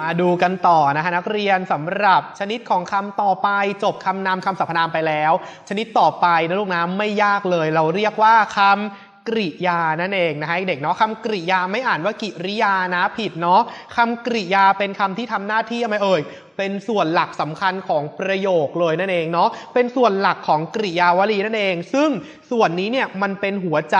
มาดูกันต่อนะคะนักเรียนสำหรับชนิดของคำต่อไป จบคำนามคำสรรพนามไปแล้ว ชนิดต่อไปนะลูกนะไม่ยากเลย เราเรียกว่าคำกริยานั่นเองนะคะเด็กเนาะคำกริยาไม่อ่านว่ากิริยานะผิดเนาะคำกริยาเป็นคำที่ทำหน้าที่อะไรเอ่ย เป็นส่วนหลักสำคัญของประโยคเลยนั่นเองเนาะเป็นส่วนหลักของกริยาวลีนั่นเอง ซึ่งส่วนนี้เนี่ยมันเป็นหัวใจ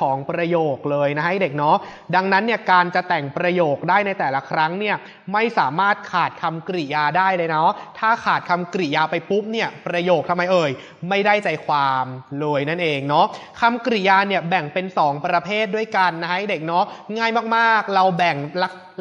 ของประโยคเลยนะให้เด็กเนาะดังนั้นเนี่ยการจะแต่งประโยคได้ในแต่ละครั้งเนี่ยไม่สามารถขาดคำกริยาได้เลยเนาะถ้าขาดคำกริยาไปปุ๊บเนี่ยประโยคทำไมเอ่ยไม่ได้ใจความเลยนั่นเองเนาะคำกริยาเนี่ยแบ่งเป็น 2 ประเภทด้วยกันนะให้เด็กเนาะง่ายมากๆ เราแบ่ง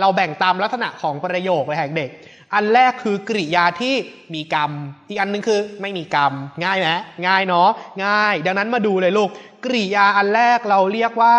เราแบ่งตามลักษณะของประโยคเลยค่ะเด็ก อันแรกคือกริยาที่มีกรรม อีกอันหนึงคือไม่มีกรรม ง่ายไหมง่ายเนาะง่าย ดังนั้นมาดูเลยลูกกริยาอันแรกเราเรียกว่า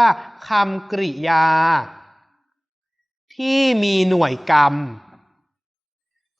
คำกริยา ที่มีหน่วยกรรม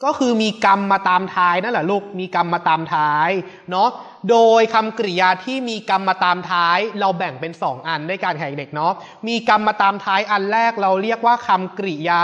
ก็คือมีกรรมมาตามท้ายนั่นแหละลูกมีกรรมมาตามท้ายเนาะโดยคำกริยาที่มีกรรมมาตามท้าย เราแบ่งเป็น2อันด้วยการแข่งเด็กเนาะมีกรรมมาตามท้ายอันแรกเราเรียกว่าคำกริยา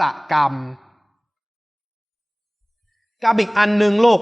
สกรรม กับอีกอันหนึ่งลูก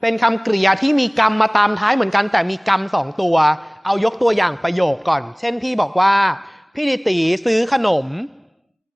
เป็นคำกริยาที่มีกรรมมาตามท้ายเหมือนกัน แต่มีกรรมสองตัว เอายกตัวอย่างประโยคก่อน เช่นพี่บอกว่า พี่ดิตีซื้อขนม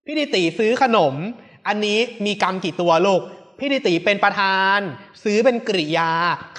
พี่ดิตีซื้อขนม อันนี้มีกรรมกี่ตัวลูก พี่ดิตีเป็นประธาน ซื้อเป็นกริยา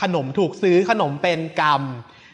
ขนมถูกซื้อขนมเป็นกรรม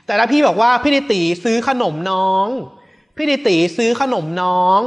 แต่ถ้าพี่บอกว่าพี่ดิตีซื้อขนมน้อง พี่ดิตีซื้อขนมน้อง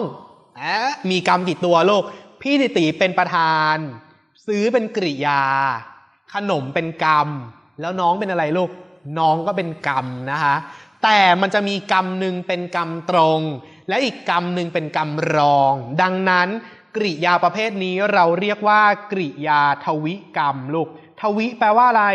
อะมีกรรมกี่ตัวลูก พี่ดิตีเป็นประธาน ซื้อเป็นกริยา ขนมเป็นกรรม แล้วน้องเป็นอะไรลูก น้องก็เป็นกรรมนะคะแต่มันจะมีกรรมหนึ่งเป็นกรรมตรง และอีกกรรมหนึ่งเป็นกรรมรอง ดังนั้นกริยาประเภทนี้เราเรียกว่ากริยาทวิกรรมลูก ทวิแปลว่าอะไร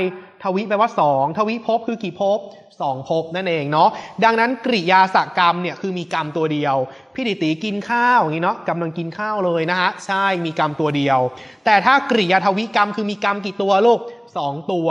ทวิแปลว่าสองทวิภพคือกี่ภพ สองภพนั่นเองเนาะดังนั้นกริยาสกรรมเนี่ยคือมีกรรมตัวเดียว พี่ดิตีกินข้าวอย่างนี้เนาะกำลังกินข้าวเลยนะฮะใช่มีกรรมตัวเดียว แต่ถ้ากริยาทวิกรรมคือมีกรรมกี่ตัวลูกสองตัว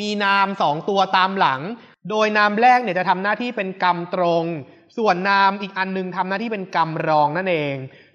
มีนามสองตัวตามหลัง โดยนามแรกเนี่ยจะทำหน้าที่เป็นกรรมตรง ส่วนนามอีกอันหนึงทำหน้าที่เป็นกรรมรองนั่นเอง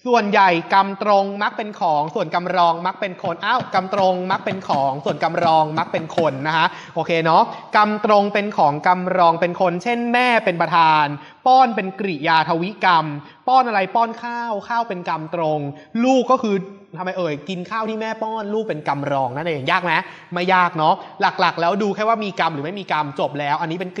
ส่วนใหญ่กรรมตรงมักเป็นของ ส่วนกรรมรองมักเป็นคนอ้าวกรรมตรงมักเป็นของ ส่วนกรรมรองมักเป็นคนนะคะโอเคเนาะกรรมตรงเป็นของกรรมรองเป็นคน เช่น แม่เป็นประธาน ป้อนเป็นกริยาทวิกรรม ป้อนอะไรป้อนข้าวข้าวเป็นกรรมตรง ลูกก็คือทำไมเอ่ยกินข้าวที่แม่ป้อนลูกเป็นกรรมรองนั่นเองยากไหมไม่ยากเนาะหลักๆ แล้วดูแค่ว่ามีกรรมหรือไม่มีกรรมจบแล้ว อันนี้เป็นก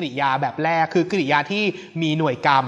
ริยาแบบแรกคือกริยาที่มีหน่วยกรรม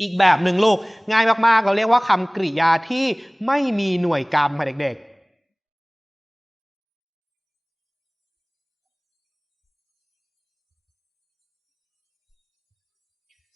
อีกแบบหนึ่งลูกง่ายมากๆ เราเรียกว่าคำกริยาที่ไม่มีหน่วยกรรมค่ะเด็กๆ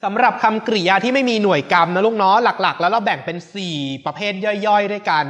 สำหรับคำกริยาที่ไม่มีหน่วยกรรมนะลูกเนาะหลัก ๆ แล้วเราแบ่งเป็น 4 ประเภทย่อยๆ ด้วยกัน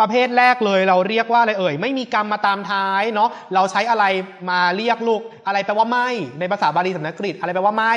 ประเภทแรกเลยเราเรียกว่าอะไรเอ่ยไม่มีกรรมมาตามท้ายเนาะเราใช้อะไรมาเรียกลูกอะไรแปลว่าไม่ ในภาษาบาลีสำนักกฤษอะไรแปลว่าไม่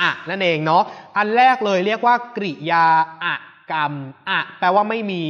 อะนั่นเองเนาะอันแรกเลยเรียกว่ากริยาอะกรรมอะแปลว่าไม่มี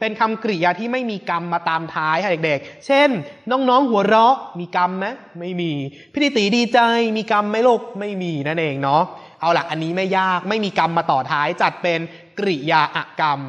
เป็นคำกริยาที่ไม่มีกรรมมาตามท้ายค่ะเด็กๆ เช่น น้องๆหัวเราะมีกรรมไหมไม่มี พี่ติตีดีใจมีกรรมไหมลูกไม่มีนั่นเองเนาะเอาล่ะอันนี้ไม่ยากไม่มีกรรมมาต่อท้ายจัดเป็นกริยาอะกรรม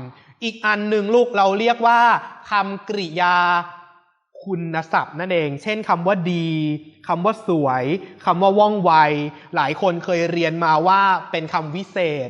อีกอันหนึ่งลูกเราเรียกว่าคำกริยา คุณศัพท์นั่นเอง เช่นคำว่าดีคำว่าสวยคำว่าว่องไว หลายคนเคยเรียนมาว่าเป็นคำวิเศษ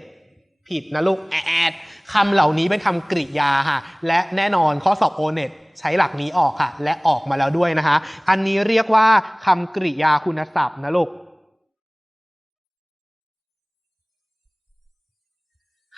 ผิดนะลูกแอดคำเหล่านี้เป็นคำกริยาค่ะและแน่นอนข้อสอบโอเน็ตใช้หลักนี้ออกค่ะ และออกมาแล้วด้วยนะคะ อันนี้เรียกว่าคำกริยาคุณศัพท์นะลูก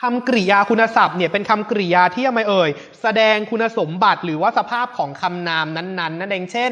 คำกริยาคุณศัพท์เนี่ยเป็นคำกริยาที่ทำไมเอ่ย แสดงคุณสมบัติหรือว่าสภาพของคำนามนั้นๆ นั่นเองเช่น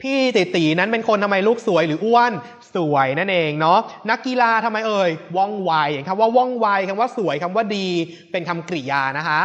พี่ติตีนั้นเป็นคนทำไมลูกสวยหรืออ้วนสวยนั่นเองเนาะนักกีฬาทำไมเอ่ยว่องไวคำว่าว่องไวคำว่าสวยคำว่าดีเป็นคำกริยานะคะ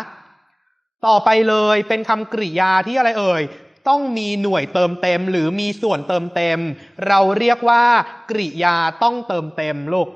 ต่อไปเลยเป็นคำกริยาที่อะไรเอ่ยต้องมีหน่วยเติมเต็ม หรือมีส่วนเติมเต็ม เราเรียกว่ากริยาต้องเติมเต็มลูก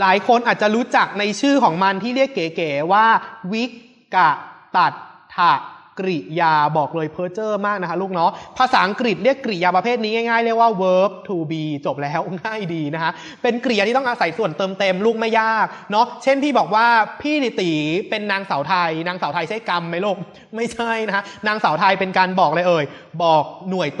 หลายคนอาจจะรู้จักในชื่อของมันที่เรียกเก๋ๆว่าวิกกะตัดถะ กริยาบอกเลยเพอร์เจอร์มากนะคะลูกเนาะภาษาอังกฤษเรียกกริยาประเภทนี้ง่ายๆ เรียกว่า verb to be จบแล้วง่ายดีนะคะเป็นกริยาที่ต้องอาศัยส่วนเติมเต็มลูกไม่ยากเนาะเช่นพี่บอกว่าพี่ดิตีเป็นนางสาวไทย นางสาวไทยใช่กรรมไหมลูกไม่ใช่นะคะนางสาวไทยเป็นการบอกเลยเอ่ยบอกหน่วยเ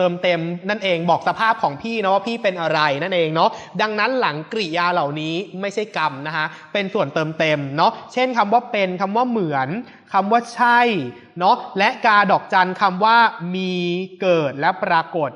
ติมเต็มนั่นเองบอกสภาพของพี่นะว่าพี่เป็นอะไรนั่นเองเนาะดังนั้นหลังกริยาเหล่านี้ไม่ใช่กรรมนะคะเป็นส่วนเติมเต็มเนาะเช่นคำว่าเป็นคำว่าเหมือน คำว่าใช่เนาะและกาดอกจันคำว่ามีเกิดและปรากฏ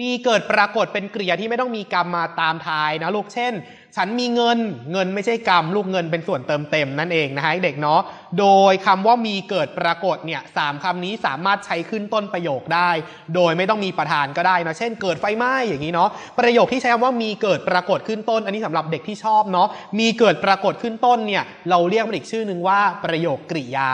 มีเกิดปรากฏเป็นกริยาที่ไม่ต้องมีกรรมมาตามทายนะลูกเช่น ฉันมีเงินเงินไม่ใช่กรรม ลูกเงินเป็นส่วนเติมเต็มนั่นเองนะฮะเด็กเนาะโดยคำว่ามีเกิดปรากฏเนี่ยสามคำนี้สามารถใช้ขึ้นต้นประโยคได้ โดยไม่ต้องมีประธานก็ได้นะเช่น เกิดไฟไหม้อย่างนี้เนาะประโยคที่ใช้คำว่ามีเกิดปรากฏขึ้นต้น อันนี้สำหรับเด็กที่ชอบเนาะมีเกิดปรากฏขึ้นต้นเนี่ยเราเรียกมันอีกชื่อหนึ่งว่าประโยคกริยา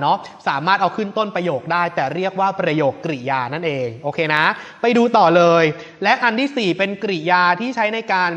เนาะสามารถเอาขึ้นต้นประโยคได้ แต่เรียกว่าประโยคกริยานั่นเองโอเคนะ ไปดูต่อเลย และอันที่สี่เป็นกริยาที่ใช้ในการ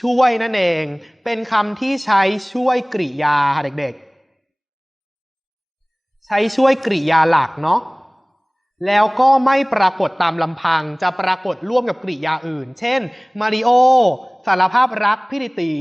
ช่วยนั่นเอง เป็นคำที่ใช้ช่วยกริยาค่ะเด็กๆ ใช้ช่วยกริยาหลักเนาะแล้วก็ไม่ปรากฏตามลำพังจะปรากฏร่วมกับกริยาอื่น เช่นมาริโอสารภาพรักพี่ติตี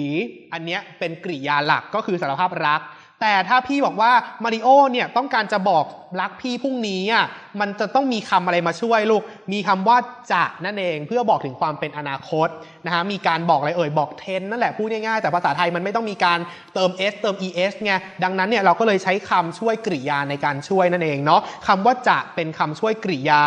อันเนี้ยเป็นกริยาหลักก็คือสารภาพรัก แต่ถ้าพี่บอกว่ามาริโอเนี่ยต้องการจะบอกรักพี่พรุ่งนี้อะมันจะต้องมีคำอะไรมาช่วยลูก มีคำว่าจะนั่นเองเพื่อบอกถึงความเป็นอนาคตนะฮะมีการบอกอะไรเอ่ยบอกเทนนั่นแหละพูดง่ายๆแต่ภาษาไทยมันไม่ต้องมีการเติม s เติม es ไงดังนั้นเนี่ยเราก็เลยใช้คำช่วยกริยาในการช่วยนั่นเองเนาะคำว่าจะเป็นคำช่วยกริยา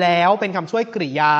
แล้วเป็นคำช่วยกริยา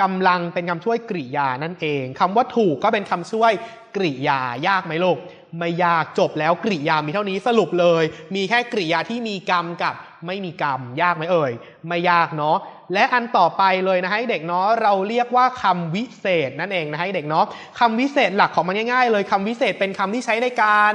กำลังเป็นคำช่วยกริยานั่นเองคำว่าถูกก็เป็นคำช่วยกริยายากไหมลูก ไม่ยากจบแล้วกริยามีเท่านี้สรุปเลย มีแค่กริยาที่มีกรรมกับไม่มีกรรม ยากไหมเอ่ย ไม่ยากเนาะและอันต่อไปเลยนะให้เด็กเนาะเราเรียกว่าคำวิเศษนั่นเองนะให้เด็กเนาะคำวิเศษหลักของมันง่ายๆ เลยคำวิเศษเป็นคำที่ใช้ในการ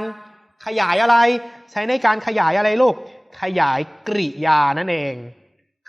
ขยายอะไร ใช้ในการขยายอะไรลูก ขยายกริยานั่นเอง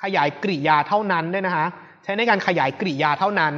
ขยายกริยาเท่านั้นด้วยนะคะใช้ในการขยายกริยาเท่านั้น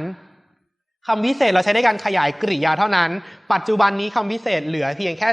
คำวิเศษเราใช้ในการขยายกริยาเท่านั้น ปัจจุบันนี้คำวิเศษเหลือเพียงแค่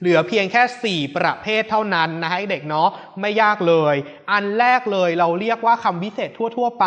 เหลือเพียงแค่ 4 ประเภทเท่านั้นนะให้เด็กเนาะไม่ยากเลย อันแรกเลยเราเรียกว่าคำวิเศษทั่ว ๆ ไป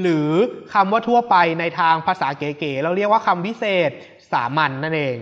หรือคำว่าทั่วไปในทางภาษาเก๋ๆเราเรียกว่าคำวิเศษสามัญนนั่นเอง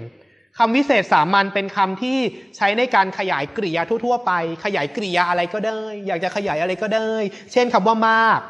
คำวิเศษสามัญเป็นคำที่ใช้ในการขยายกริยาทั่ว ๆ ไป ขยายกริยาอะไรก็ได้ อยากจะขยายอะไรก็ได้ เช่นคำว่ามาก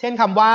เช่นคำว่า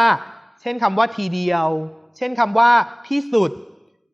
เช่นคำว่าทีเดียว เช่นคำว่าที่สุด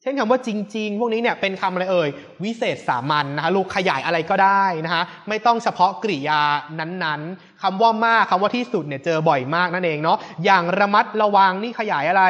เช่นคำว่าจริง ๆ พวกนี้เนี่ยเป็นคำอะไรเอ่ย วิเศษสามัญนนะคะลูกขยายอะไรก็ได้นะคะไม่ต้องเฉพาะกริยานั้นๆคำว่ามากคำว่าที่สุดเนี่ยเจอบ่อยมากนั่นเองเนาะอย่างระมัดระวังนี่ขยายอะไร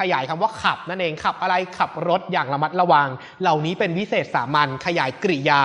ขยายคำว่าขับนั่นเองขับอะไรขับรถอย่างระมัดระวัง เหล่านี้เป็นวิเศษสามัญขยายกริยา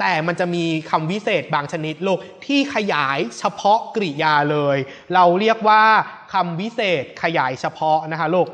แต่มันจะมีคำวิเศษบางชนิดลูกที่ขยายเฉพาะกริยาเลย เราเรียกว่าคำวิเศษขยายเฉพาะนะคะลูก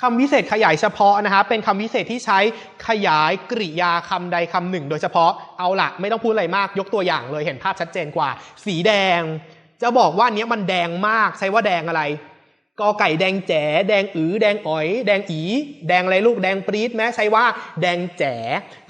คำวิเศษขยายเฉพาะนะคะเป็นคำวิเศษที่ใช้ขยายกริยาคำใดคำหนึ่ง โดยเฉพาะเอาละไม่ต้องพูดอะไรมากยกตัวอย่างเลยเห็นภาพชัดเจนกว่า สีแดง จะบอกว่าเนี้ยมันแดงมากใช้ว่าแดงอะไรกอไก่แดงแจ๋แดงอือแดงอ๋อย แดงอีแดงอะไรลูกแดงปรี๊ดแม้ใช้ว่า แดงแจ๋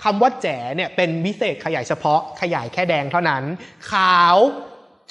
คำว่าแจ๋เนี่ยเป็นวิเศษขยายเฉพาะขยายแค่แดงเท่านั้น ขาว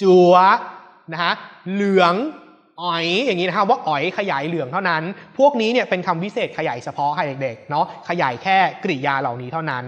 จัวนะฮะเหลือง อ๋อยอย่างนี้นะครับว่าอ๋อยขยายเหลืองเท่านั้น พวกนี้เนี่ยเป็นคำวิเศษขยายเฉพาะให้เด็กๆเนาะขยายแค่กริยาเหล่านี้เท่านั้น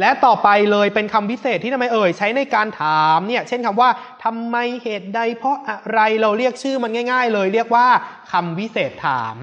และต่อไปเลยเป็นคำวิเศษที่ทำไมเอ่ยใช้ในการถามเนี่ยเช่นคำว่าทำไมเหตุใดเพราะอะไรเราเรียกชื่อมันง่าย ๆ เลย เรียกว่าคำวิเศษถาม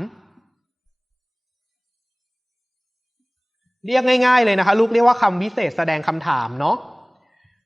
เรียกง่าย ๆ เลยนะคะลูกเรียกว่าคำวิเศษแสดงคำถามเนาะ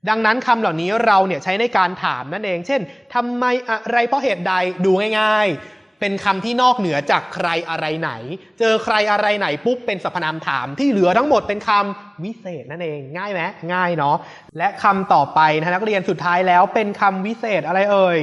ดังนั้นคำเหล่านี้เราเนี่ยใช้ในการถามนั่นเอง เช่นทำไมอะไรเพราะเหตุใดดูง่ายๆ เป็นคำที่นอกเหนือจากใครอะไรไหน เจอใครอะไรไหนปุ๊บเป็นสรรพนามถามที่เหลือทั้งหมดเป็นคำวิเศษนั่นเอง ง่ายไหมง่ายเนาะและคำต่อไปนะนักเรียนสุดท้ายแล้วเป็นคำวิเศษอะไรเอ่ย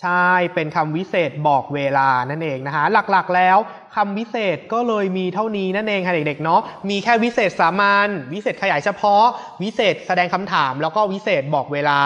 ใช่ เป็นคำวิเศษบอกเวลานั่นเองนะคะหลักๆแล้วคำวิเศษก็เลยมีเท่านี้นั่นเองค่ะเด็กๆเนาะ มีแค่วิเศษสามัญ วิเศษขยายเฉพาะ วิเศษแสดงคำถาม แล้วก็วิเศษบอกเวลา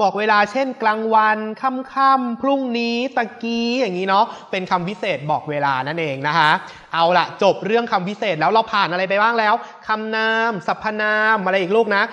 บอกเวลาเช่น กลางวัน ค่ำๆ พรุ่งนี้ ตะกี้อย่างนี้เนาะ เป็นคำวิเศษบอกเวลานั่นเองนะคะเอาละจบเรื่องคำวิเศษแล้วเราผ่านอะไรไปบ้างแล้วคำนามสรรพนามอะไรอีกลูกนะ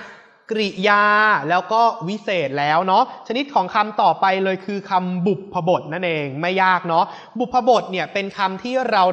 กริยาแล้วก็วิเศษแล้วเนาะชนิดของคำต่อไปเลยคือคำบุพบทนั่นเองไม่ยากเนาะบุพบทเนี่ยเป็นคำที่เรา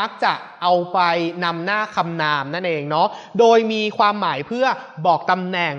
มักจะเอาไปนำหน้าคำนามนั่นเองเนาะโดยมีความหมายเพื่อบอกตำแหน่ง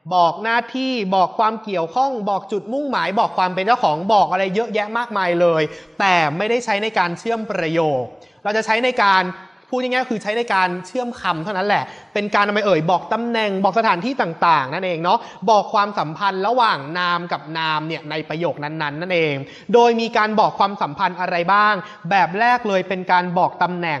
บอกหน้าที่บอกความเกี่ยวข้อง บอกจุดมุ่งหมาย บอกความเป็นเจ้าของบอกอะไรเยอะแยะมากมายเลย แต่ไม่ได้ใช้ในการเชื่อมประโยค เราจะใช้ในการ พูดง่ายๆคือใช้ในการเชื่อมคำเท่านั้นแหละ เป็นการนำไปเอ่ยบอกตำแหน่งบอกสถานที่ต่างๆ นั่นเองเนาะบอกความสัมพันธ์ระหว่างนามกับนามเนี่ยในประโยคนั้นๆ นั่นเอง โดยมีการบอกความสัมพันธ์อะไรบ้าง แบบแรกเลยเป็นการบอกตำแหน่ง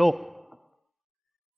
ลูก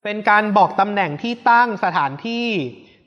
เป็นการบอกตำแหน่งที่ตั้งสถานที่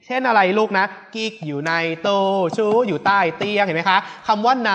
เช่นอะไรลูกนะ กิ๊กอยู่ในตู้ชูอยู่ใต้เตียงเห็นไหมคะคำว่าใน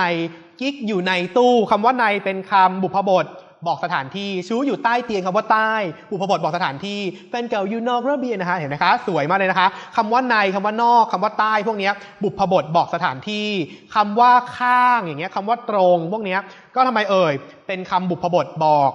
กิ๊กอยู่ในตู้คำว่าในเป็นคำบุพบท บอกสถานที่ชูอยู่ใต้เตียงคำว่าใต้บุพบทบอกสถานที่แฟนเก่าอยู่นอกระเบียงนะคะเห็นไหมคะ สวยมากเลยนะคะคำว่าในคำว่านอกคำว่าใต้พวกนี้บุพบทบอกสถานที่คำว่าข้างอย่างเงี้ยคำว่าตรงพวกนี้ก็ทำไมเอ่ย เป็นคำบุพบทบอก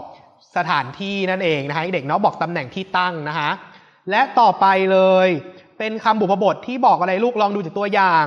สถานที่นั่นเองนะคะเด็กเนาะบอกตำแหน่งที่ตั้งนะคะและต่อไปเลย เป็นคำบุพบทที่บอกอะไรลูกลองดูจากตัวอย่าง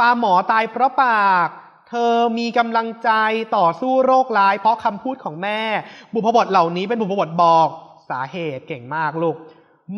ปลาหมอตายเพราะปาก เธอมีกำลังใจต่อสู้โรคร้าย เพราะคำพูดของแม่ บุพบทเหล่านี้เป็นบุพบทบอกสาเหตุเก่งมากลูก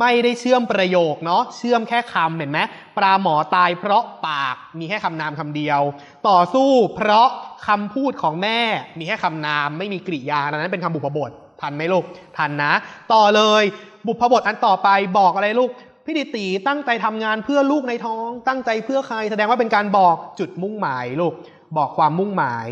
ไม่ได้เชื่อมประโยคเนาะเชื่อมแค่คำเห็นไหมปลาหมอตายเพราะปากมีแค่คำนามคำเดียว ต่อสู้เพราะคำพูดของแม่มีแค่คำนามไม่มีกริยาดังนั้นเป็นคำบุพบททันไหมลูกทันนะ ต่อเลย บุพบทอันต่อไปบอกอะไรลูกพี่ดิตีตั้งใจทำงานเพื่อลูกในท้อง ตั้งใจเพื่อใคร แสดงว่าเป็นการบอกจุดมุ่งหมายลูก บอกความมุ่งหมาย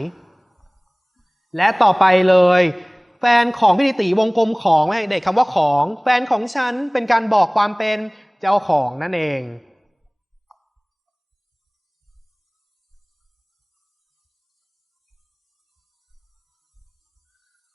และต่อไปเลย แฟนของพี่ดิตีวงกลมของไม่ให้เด็กคำว่าของ แฟนของฉันเป็นการบอกความเป็นเจ้าของนั่นเอง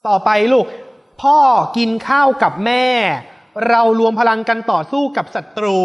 ต่อไปลูก พ่อกินข้าวกับแม่ เรารวมพลังกันต่อสู้กับศัตรู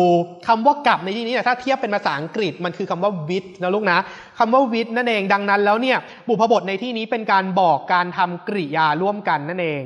คำว่ากับในที่นี้เนี่ยถ้าเทียบเป็นภาษาอังกฤษมันคือคำว่าวิทนะลูกนะคำว่าวิทนั่นเองดังนั้นแล้วเนี่ยบุพบทในที่นี้เป็นการบอกการทำกริยาร่วมกันนั่นเอง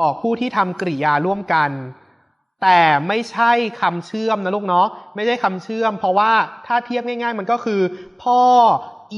บอกผู้ที่ทำกริยาร่วมกัน แต่ไม่ใช่คำเชื่อมนะลูกเนาะไม่ใช่คำเชื่อม เพราะว่าถ้าเทียบง่าย ๆ มันก็คือ พ่อ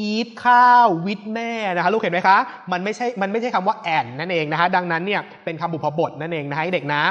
eat ข้าววิทแม่นะคะลูกเห็นไหมคะมันไม่ใช่มันไม่ใช่คำว่าแอนนั่นเองนะคะดังนั้นเนี่ยเป็นคำบุพบทนั่นเองนะคะให้เด็กนะ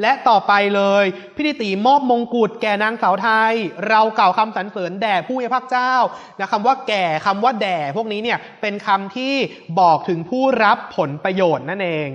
และต่อไปเลยพี่ดิตีมอบมงกุฎแก่นางสาวไทย เรากล่าวคำสรรเสริญแด่ผู้มีพระเจ้านะคำว่าแก่คำว่าแด่พวกนี้เนี่ยเป็นคำที่บอกถึงผู้รับผลประโยชน์นั่นเอง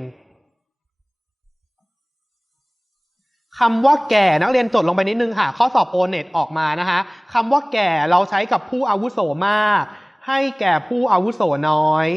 คำว่าแก่นักเรียนจดลงไปนิดนึงค่ะ ข้อสอบโอเน็ตออกมานะคะคำว่าแก่เราใช้กับผู้อาวุโสมาก ให้แก่ผู้อาวุโสน้อย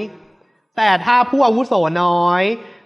แต่ถ้าผู้อาวุโสน้อย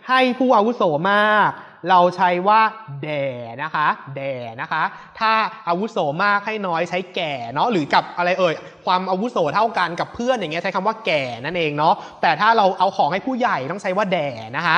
ให้ผู้อาวุโสมาก เราใช้ว่าแด่นะคะแด่นะคะ ถ้าอาวุโสมากให้น้อยใช้แก่เนาะหรือกับอะไรเอ่ยความอาวุโสเท่ากันกับเพื่อนอย่างเงี้ยใช้คำว่าแก่นั่นเองเนาะแต่ถ้าเราเอาของให้ผู้ใหญ่ต้องใช้ว่าแด่นะคะ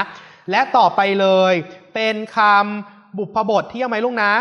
และต่อไปเลยเป็นคำบุพบทที่ยังไงลูกนะ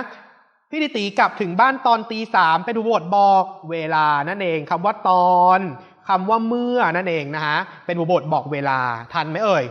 พี่ดิตีกลับถึงบ้านตอนตีสามเป็นบุพบทบอกเวลานั่นเองคำว่าตอน คำว่าเมื่อนั่นเองนะคะเป็นบุบทบอกเวลาทันไหมเอ่ย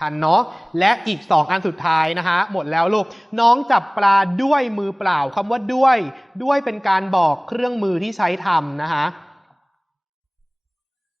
ทันเนาะและอีกสองอันสุดท้ายนะคะหมดแล้วลูก น้องจับปลาด้วยมือเปล่าคำว่าด้วย ด้วยเป็นการบอกเครื่องมือที่ใช้ทำนะคะ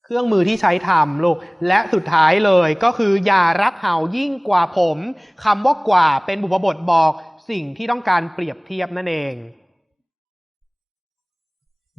เครื่องมือที่ใช้ทำลูก และสุดท้ายเลยก็คืออย่ารักเห่ายิ่งกว่าผมคำว่ากว่าเป็นบุพบทบอกสิ่งที่ต้องการเปรียบเทียบนั่นเอง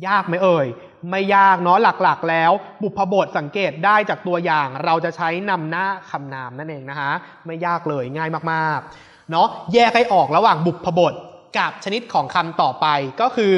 ยากไหมเอ่ย ไม่ยากเนาะหลักๆ แล้ว บุพบทสังเกตได้จากตัวอย่างเราจะใช้นำหน้าคำนามนั่นเองนะคะไม่ยากเลยง่ายมากๆเนาะแยกให้ออกระหว่างบุพบทกับชนิดของคำต่อไปก็คือ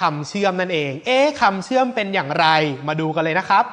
คำเชื่อมนั่นเอง เอ๊ะคำเชื่อมเป็นอย่างไรมาดูกันเลยนะครับ